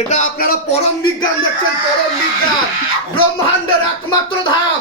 এটা আপনারা পরম বিজ্ঞান দেখছেন, পরম বিজ্ঞান। ব্রহ্মাণ্ডের একমাত্র ধাম।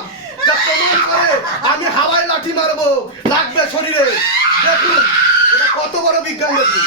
আমি হাওয়ায় লাঠি মারবো, লাগবে শরীরে। দেখুন, এটা কত বড় বিজ্ঞান দেখুন।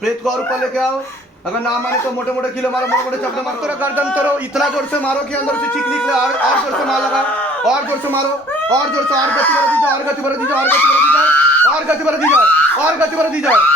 प्रेत को और ऊपर लेके आओ। अगर ना माने तो मोटे मोटे किलो मारो, मोटे मोटे चपटे मारो। करो गर्दन करो इतना ज़ोर से मारो कि अंदर से चीख निकले, और और ज़ोर से मार लगा। और ज़ोर से मारो, और ज़ोर से, और गति बढ़ा दीजिए और गति बढ़ा दीजिए और गति बढ़ा दीजिए और गति बढ़ा दीजिए और गति बढ़ा दीजिए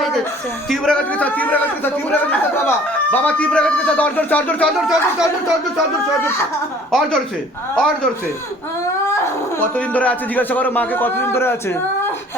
কতদিন ধরে আছে জিজ্ঞাসা করো মাকে কতদিন ধরে আছে?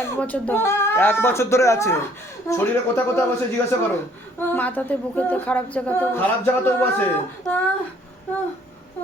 এক বছর ধরে। আছে। শরীরে কোথায় কোথায় বসে জিজ্ঞাসা করো। মাথাতে বুকেতে খারাপ জায়গাতে খারাপ জায়গাতেও বসে।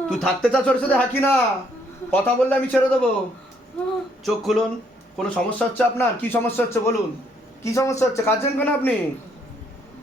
তুই থাকতে চাস ওর সাথে হাঁকি না কথা বললে আমি ছেড়ে দেবো। চোখ খুলুন কোনো সমস্যা হচ্ছে আপনার? কি সমস্যা হচ্ছে বলুন। কি সমস্যা হচ্ছে কাঁদছেন কেন আপনি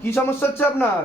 কি সমস্যা হচ্ছে আপনার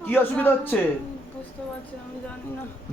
কি অসুবিধা হচ্ছে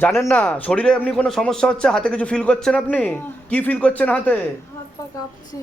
জানেন না শরীরে আপনি কোনো সমস্যা হচ্ছে হাতে কিছু ফিল করছেন আপনি কি ফিল করছেন হাতে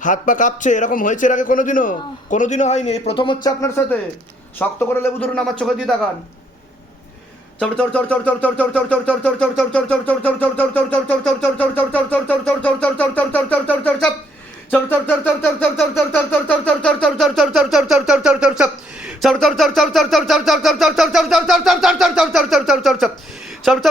হাত পা কাঁপছে এরকম হয়েছে এর আগে কোনোদিনও কোনোদিনও হয়নি এই প্রথম হচ্ছে আপনার সাথে শক্ত করে লেবু ধরুন আমার চোখে দিয়ে তাকান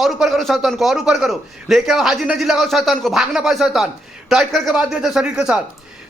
और ऊपर करो शैतान को और ऊपर करो लेके आओ हाजी नजी लगाओ शैतान को भाग ना पाए शैतान टाइट करके बांध दिया जाए शरीर के साथ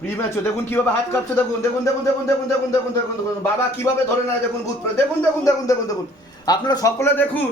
প্রিম্যাচুর দেখুন কীভাবে হাত কাঁপছে দেখুন দেখুন দেখুন দেখুন দেখুন দেখুন দেখুন দেখুন দেখুন বাবা কীভাবে ধরে নেয় দেখুন ভূত দেখুন দেখুন দেখুন দেখুন দেখুন আপনারা সকলে দেখুন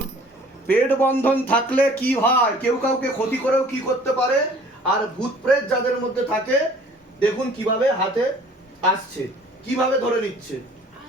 পেট বন্ধন থাকলে কি হয় কেউ কাউকে ক্ষতি করেও কি করতে পারে আর ভূত যাদের মধ্যে থাকে দেখুন কীভাবে হাতে আসছে কীভাবে ধরে নিচ্ছে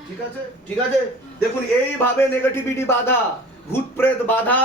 ঠিক আছে ঠিক আছে দেখুন এইভাবে নেগেটিভিটি বাধা ভূত প্রেত বাধা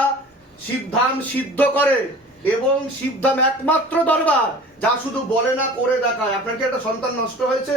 শিবধাম সিদ্ধ করে এবং শিবধাম একমাত্র দরবার যা শুধু বলে না করে দেখায়। আপনার কি একটা সন্তান নষ্ট হয়েছে?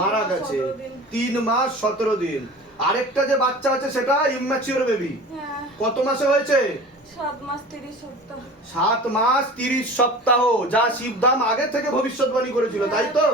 মারা গেছে তিন মাস সতেরো দিন। আরেকটা যে বাচ্চা আছে সেটা ইম্যাচিওর বেবি হ্যাঁ। কত মাসে হয়েছে? সাত মাস তিরিশ সপ্তাহ। যা শিবধাম আগে থেকে ভবিষ্যৎবাণী করেছিল তাই তো?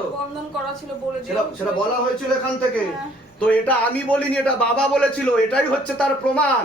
সেটা বলা হয়েছিল এখান থেকে। হ্যাঁ। তো এটা আমি বলিনি এটা বাবা বলেছিল। এটাই হচ্ছে তার প্রমাণ।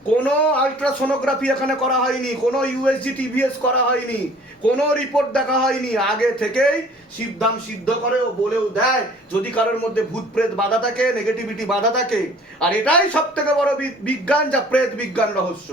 কোনো আলট্রাসোনোগ্রাফি এখানে করা হয়নি কোনো ইউএসজি টিভিএস করা হয়নি কোনো রিপোর্ট দেখা হয়নি আগে থেকেই শিবধাম সিদ্ধ করে ও বলেও দেয় যদি কারোর মধ্যে ভূত প্রেত বাধা থাকে নেগেটিভিটি বাধা থাকে আর এটাই সব থেকে বড় বিজ্ঞান যা প্রেত বিজ্ঞান রহস্য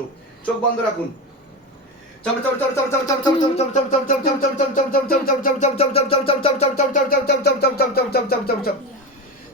চোখ বন্ধ রাখুন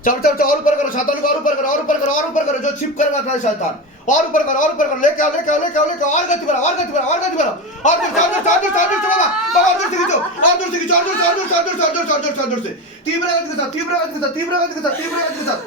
चल चल चल और ऊपर करो शैतान को और ऊपर करो और ऊपर करो और ऊपर करो जो छिप कर बैठा है शैतान और ऊपर करो और ऊपर करो लेके आओ लेके आओ लेके आओ लेके और गति करो और गति करो और गति करो और दूर से और दूर से और दूर से बाबा बाबा और दूर से खींचो और दूर से खींचो और दूर से और दूर से और दूर से और दूर से और दूर से और दूर से तीव्र गति के साथ तीव्र गति के साथ तीव्र गति के साथ तीव्र गति के साथ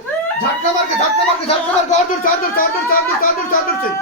झटका मार के झटका मार के झटका मार के और दूर चार दूर चार दूर चार दूर चार दूर चार दूर से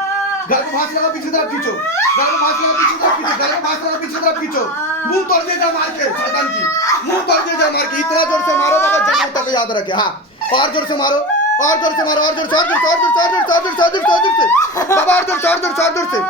गर्म भाषा लगा पीछे तरफ़ खींचो गर्म भाषा लगा पीछे तरफ़ खींचो गर्म भाषा लगा पीछे तरफ़ खींचो मुंह तोड़ देगा मार के शैतान की मुंह तोड़ देगा मार के इतना जोर से मारो बाबा जहाँ तक याद रखे हाँ और जोर से मारो और जोर से मारो और जोर से और जोर से और जोर से और जोर से और जोर से बाबा और जोर से और जोर से और जोर से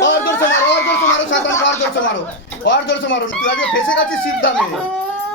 और जोर से मारो और जोर से मारो शैतान को और जोर से मारो और जोर से मारो তুই আজকে ফেসে গেছিস সিদ্ধা মেয়ে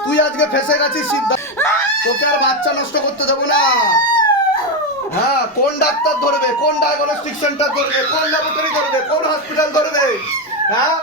তুই আজকে ফেসে গেছিস সিদ্ধা তোকে আর বাচ্চা নষ্ট করতে দেবো না হ্যাঁ কোন ডাক্তার ধরবে কোন ডায়াগনস্টিক সেন্টার ধরবে কোন ল্যাবরেটরি ধরবে কোন হসপিটাল ধরবে হ্যাঁ?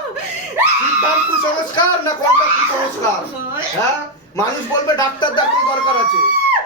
কুসংস্কার না কোনটা কুসংস্কার? হ্যাঁ? মানুষ বলবে ডাক্তার দেখানোর দরকার আছে।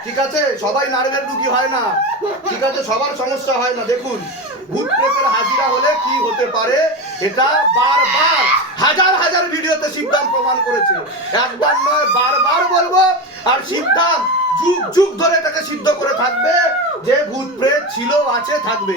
ঠিক আছে? সবাই নারীদের রুগী হয় না। ঠিক আছে? সবার সমস্যা হয় না। দেখুন, ভূত প্রেতের হাজিরা হলে কি হতে পারে? এটা বারবার, হাজার হাজার ভিডিওতে শিবদাম প্রমাণ করেছে। একবার নয়, বারবার বলব। আর শিবদাম যুগ যুগ ধরে এটাকে সিদ্ধ করে থাকবে যে ভূত প্রেত ছিল, আছে, থাকবে।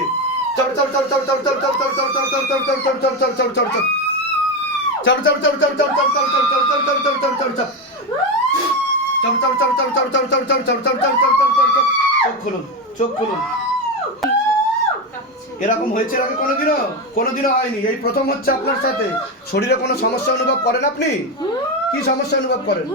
চোখ খুলুন চোখ খুলুন এরকম হয়েছে আগে কোনোদিনও কোনোদিনও হয়নি এই প্রথম হচ্ছে আপনার সাথে শরীরে কোনো সমস্যা অনুভব করেন আপনি কি সমস্যা অনুভব করেন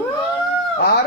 আর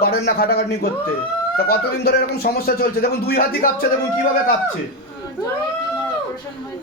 পারেন না খাটাখাটনি করতে তা কতদিন ধরে এরকম সমস্যা চলছে? দেখুন, দুই হাতি কাঁপছে, দেখুন কীভাবে কাঁপছে।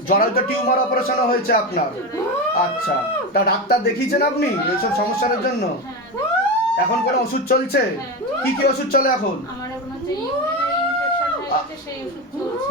জ্বরের টিউমার অপারেশন হয়েছে আপনার। আচ্ছা তা ডাক্তার দেখিয়েছেন আপনি এইসব সমস্যার জন্য? এখন কোনো ওষুধ চলছে? কি কি ওষুধ চলে এখন?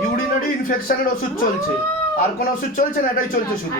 ইউরিনারি ইনফেকশনের ওষুধ চলছে। আর কোনো ওষুধ চলছে না? এটাই চলছে শুধু।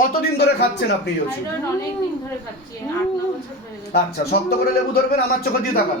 কতদিন ধরে খাচ্ছেন আপনি এই ওষুধ? আচ্ছা শক্ত করে লেবু ধরবেন, আমার চোখে দিয়ে তাকান।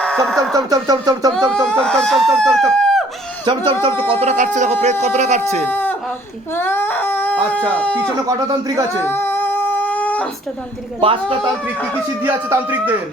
কতটা কাটছে দেখো প্রেত কতটা কাটছে আচ্ছা পিছনে কটা তান্ত্রিক আছে পাঁচটা তান্ত্রিক কি কি সিদ্ধি আছে তান্ত্রিকদের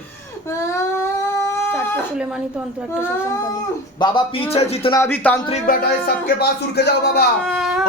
চারটে সুলেমানি তন্ত্র একটা শ্মশানকালী बाबा पीछे जितना भी तांत्रिक बैठा है सबके पास उड़ के जाओ बाबा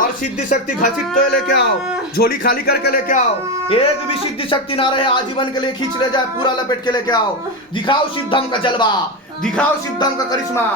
और सिद्धि शक्ति घसीट तो लेके आओ झोली खाली करके लेके आओ एक भी सिद्धि शक्ति ना रहे आजीवन के लिए खींच ले जाए पूरा लपेट के लेके आओ दिखाओ शिवधम का जलवा दिखाओ शिवधम का करिश्मा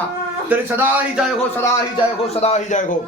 तेरी सदा ही जय हो सदा ही जय हो सदा ही जय हो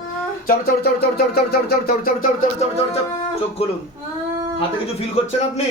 চল চল চল চল চল চল চল চল চল চল চল চল চল চল চল চোখ খুলুন হাতে কিছু ফিল করছেন আপনি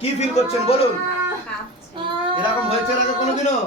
কি ফিল করছেন বলুন এরকম হয়েছে এর আগে কোনোদিনও?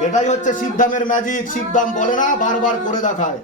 এটাই হচ্ছে শিবধামের ম্যাজিক শিবধাম বলে না বারবার করে দেখায়।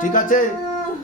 ঠিক আছে?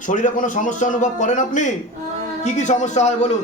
শরীরে কোনো সমস্যা অনুভব করেন আপনি? কি কি সমস্যা হয় বলুন?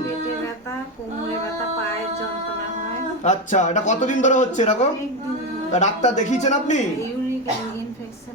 আচ্ছা এটা কতদিন ধরে হচ্ছে এরকম? ডাক্তার দেখিয়েছেন আপনি?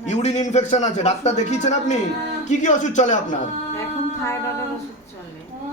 ইউরিন ইনফেকশন আছে ডাক্তার দেখিয়েছেন আপনি? কি কি ওষুধ চলে আপনার?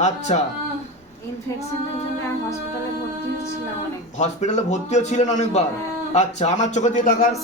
আচ্ছা। হসপিটালে ভর্তিও ছিলেন অনেকবার আচ্ছা আমার চোখে দিয়ে তাকান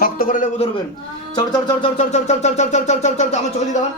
শক্ত করে লেবু ধরবেন চল চল চল চল চল চল চল চল চল চল চল চল আমার চোখে দিয়ে তাকান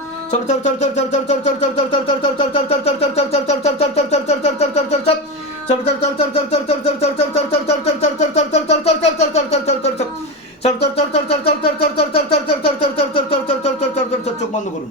চোখ বন্ধ করুন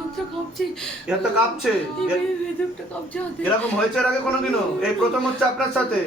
ভেতরটা কাঁপছে। এত কাঁপছে। এরকম হয়েছে এর আগে কোনোদিনও? এই প্রথম হচ্ছে আপনার সাথে।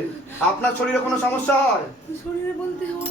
আপনার শরীরে কোনো সমস্যা হয়? শরীরে বলতে আমার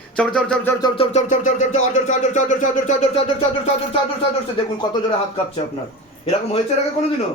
দেখুন কত জোরে হাত কাঁপছে আপনার এরকম হয়েছে আগে কোনোদিনও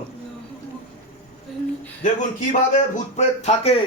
দেখুন কীভাবে ভূত প্রেত থাকে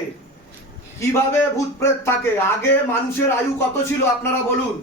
কীভাবে ভূত প্রেত থাকে আগে মানুষের আয়ু কত ছিল আপনারা বলুন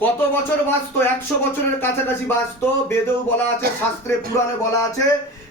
কত বছর বাঁচতো একশো বছরের কাছাকাছি বাঁচতো বেদেও বলা আছে শাস্ত্রে পুরাণে বলা আছে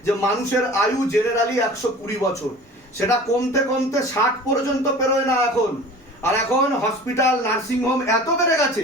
যে মানুষের আয়ু জেনারেলি একশো কুড়ি বছর সেটা কমতে কমতে ষাট পর্যন্ত পেরোয় না এখন আর এখন হসপিটাল নার্সিংহোম এত বেড়ে গেছে।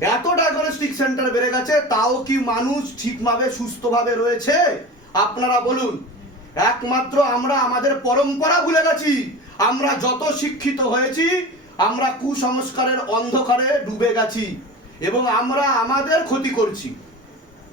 এত ডায়াগনস্টিক সেন্টার বেড়ে গেছে, তাও কি মানুষ ঠিকভাবে, সুস্থভাবে রয়েছে? আপনারা বলুন। একমাত্র আমরা আমাদের পরম্পরা ভুলে গেছি। আমরা যত শিক্ষিত হয়েছি, আমরা কুসংস্কারের অন্ধকারে ডুবে গেছি এবং আমরা আমাদের ক্ষতি করছি।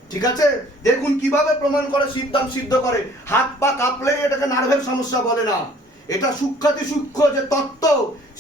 ঠিক আছে? দেখুন কীভাবে প্রমাণ করে সিদ্ধান্ত সিদ্ধ করে। হাত পা কাঁপলে এটাকে নার্ভের সমস্যা বলে না। এটা সূক্ষাতি সূক্ষ্ম যে তত্ত্ব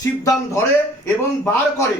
সিদ্ধান্ত ধরে এবং বার করে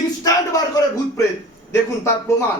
ইনস্ট্যান্ট বার করে ভূত প্রেত দেখুন তার প্রমাণ।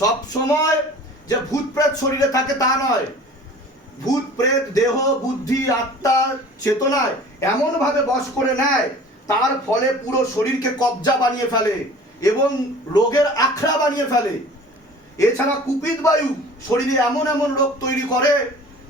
সব সময় যে ভূত প্রেত শরীরে থাকে তা নয়। ভূত প্রেত দেহ, বুদ্ধি আত্মার চেতনায় এমনভাবে বশ করে নেয়, তার ফলে পুরো শরীরকে কবজা বানিয়ে ফেলে এবং রোগের আখড়া বানিয়ে ফেলে। এছাড়া কুপিত বায়ু শরীরে এমন এমন রোগ তৈরি করে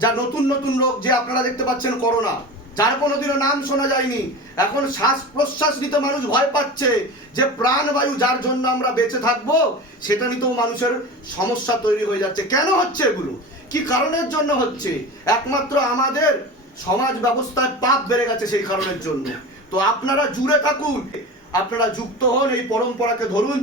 যা নতুন নতুন রোগ যে আপনারা দেখতে পাচ্ছেন করোনা। যার কোনোদিনও নাম শোনা যায়নি। এখন শ্বাস প্রশ্বাস নিতে মানুষ ভয় পাচ্ছে যে প্রাণবায়ু যার জন্য আমরা বেঁচে থাকব, সেটা নিতেও মানুষের সমস্যা তৈরি হয়ে যাচ্ছে। কেন হচ্ছে এগুলো? কি কারণের জন্য হচ্ছে? একমাত্র আমাদের সমাজ ব্যবস্থায় পাপ বেড়ে গেছে সেই কারণের জন্য। তো আপনারা জুড়ে থাকুন। আপনারা যুক্ত হন এই পরম্পরাকে ধরুন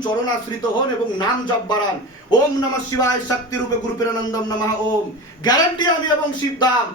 চরণাশ্রিত হন এবং নাম জপ বাড়ান ওম নম শিবায় শক্তি রূপে গুরুপেরানন্দম নমা ওম গ্যারান্টি আমি এবং শিবদাম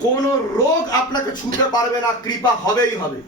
কোন রোগ আপনাকে ছুঁতে পারবে না কৃপা হবেই হবে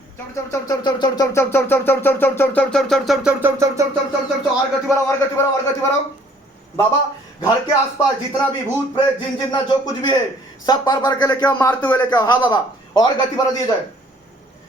বাবা घर के आसपास जितना भी भूत प्रेत जिन जिन्ना जो कुछ भी है सब पार पार के लेके आओ मारते हुए लेके आओ हाँ बाबा और गति बढ़ा দিয়ে যায়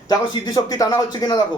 দেখো সিদ্ধি শক্তি টানা হচ্ছে কিনা দেখো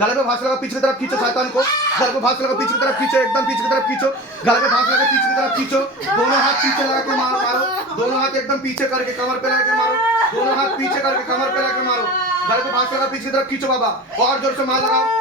गले में भाषा लगा, पीछे की तरफ़ खींचो शैतान को। गले में भाषा लगा, पीछे की तरफ़ खींचो, एकदम पीछे की तरफ़ खींचो। गले में फांस लगा, पीछे की तरफ़ खींचो। दोनों हाथ पीछे लगा के मारो मारो। दोनों हाथ एकदम पीछे करके कमर पे लगा के मारो। दोनों हाथ पीछे करके कमर पे लगा के मारो। गले में भाषा लगा, पीछे की तरफ़ खींचो बाबा। और ज़ोर से मार लगाओ।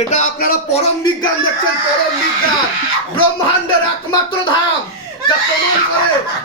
এটা আপনারা পরম বিজ্ঞান দেখছেন পরম বিজ্ঞান ব্রহ্মাণ্ডের একমাত্র ধাম যা করে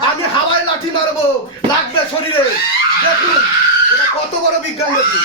আমি হাওয়ায় লাঠি মারবো লাগবে শরীরে দেখুন এটা কত বড় বিজ্ঞান দেখুন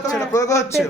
হচ্ছে না প্রয়োগ হচ্ছে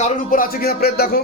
কারোর উপর আছে কিনা প্রেত দেখো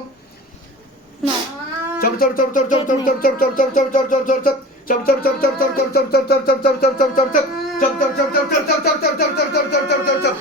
চপ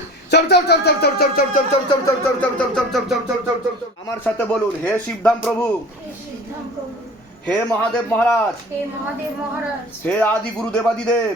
আমার সাথে বলুন হে শিবধাম প্রভু হে মহাদেব মহারাজ হে মহাদেব মহারাজ হে আদি গুরু দেবাদিদেব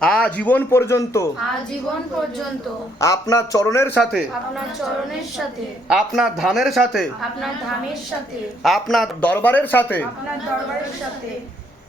আজীবন পর্যন্ত। আজীবন পর্যন্ত। আপনার চরণের সাথে। আপনার চরণের সাথে। আপনার ধামের সাথে। আপনার ধামের সাথে। আপনার দরবারের সাথে। আপনার দরবারের সাথে।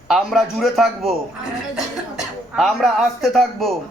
আমরা জুড়ে থাকব। আমরা যে থাকব, আমরা আসতে থাকব।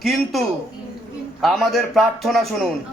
কিন্তু আমাদের প্রার্থনা শুনুন।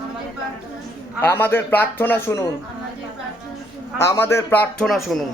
আমাদের প্রার্থনা শুনুন। আমাদের প্রার্থনা শুনুন।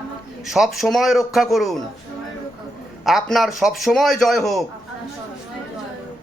সব সময় রক্ষা করুন। আপনার সব সময় জয় হোক।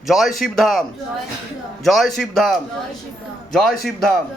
জয় শিবধাম। জয় শিবধাম। জয় শিবধাম।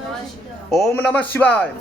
ওম নমঃ শিবায়।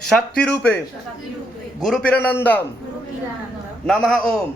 শক্তি রূপে। শক্তিরূপে গুরু পিরানন্দম। গুরুকিরানন্দম নমঃ ওম।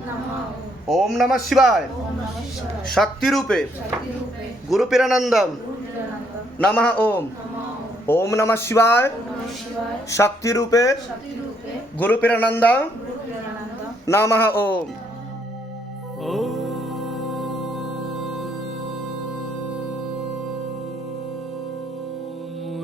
ওম নমঃ শিবায়। শক্তিরূপে গুরু পিরানন্দম। গুরুকিরানন্দম নমঃ ওম। ওম নমঃ শিবায় ওম নমঃ শিবায় শক্তি রূপে শক্তিরূপে গুরু পিরানন্দম গুরুকিরানন্দম নমঃ ওম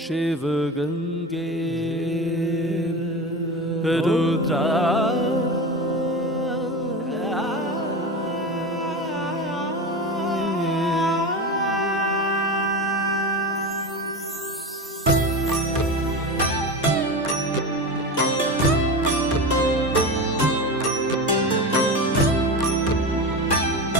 शिव गंगे रुद्रा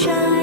shine.